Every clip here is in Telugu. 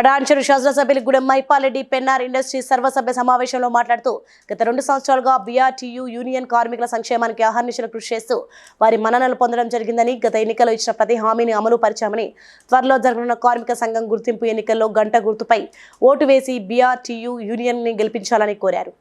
పడాన్చెరు శాసనసభ్యులు గూడెం మైపాలెడ్డి పెన్నార్ ఇండస్ట్రీ సర్వసభ్య సమావేశంలో మాట్లాడుతూ గత రెండు సంవత్సరాలుగా బీఆర్టీయూ యూనియన్ కార్మికుల సంక్షేమానికి అహర్నిశలు కృషి చేస్తూ వారి మన్ననలు పొందడం జరిగిందని గత ఎన్నికల్లో ఇచ్చిన ప్రతి హామీని అమలు పరిచామని త్వరలో జరగనున్న కార్మిక సంఘం గుర్తింపు ఎన్నికల్లో గంట గుర్తుపై ఓటు వేసి బీఆర్టీయూ యూనియన్ని గెలిపించాలని కోరారు.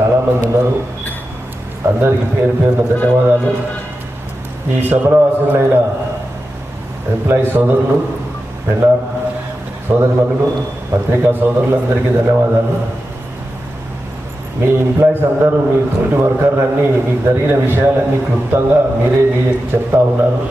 చాలా మంది ఉన్నారు. అందరికీ పేరు పేరున ధన్యవాదాలు. ఈ సభలో ఆశీలైన ఎంప్లాయీ సోదరులు పెన్నార్ సోదరి సోదరిమణులు పత్రికా సోదరులందరికీ ధన్యవాదాలు. మీ ఎంప్లాయీస్ అందరూ మీ తోటి వర్కర్లన్నీ మీకు జరిగిన విషయాలన్నీ క్లుప్తంగా మీరే చెప్తా ఉన్నారు.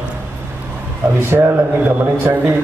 ఆ విషయాలన్నీ గమనించండి.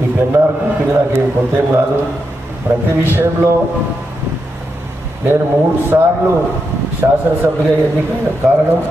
మీ పెన్నార్ కంపెనీ నాకేం కొత్త ఏం కాదు. ప్రతి విషయంలో నేను మూడు సార్లు శాసనసభ్యుగా ఎన్నికైన కారణం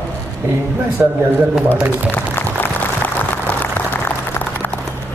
మీ ఎంప్లాయీస్ అన్ని అందరికీ మాట ఇస్తాను.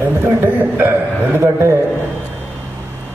ఎందుకంటే ఎందుకంటే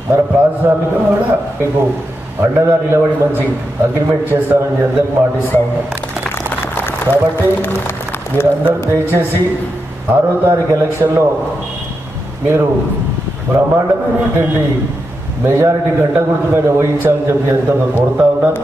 మన పారిశ్రామిక కూడా మీకు అండగా నిలబడి మంచి అగ్రిమెంట్ చేస్తానని అందరికి మాటిస్తా ఉన్నాం. కాబట్టి మీరందరూ దయచేసి ఆరో తారీఖు ఎలక్షన్లో మీరు బ్రహ్మాండమైనటువంటి మెజారిటీ గంట గుర్తుపైన వహించాలని చెప్పి ఎంతో కోరుతా ఉన్నాను.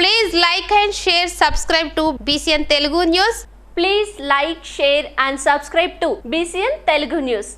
Please like and share subscribe to BCN Telugu news please like share and subscribe to BCN Telugu news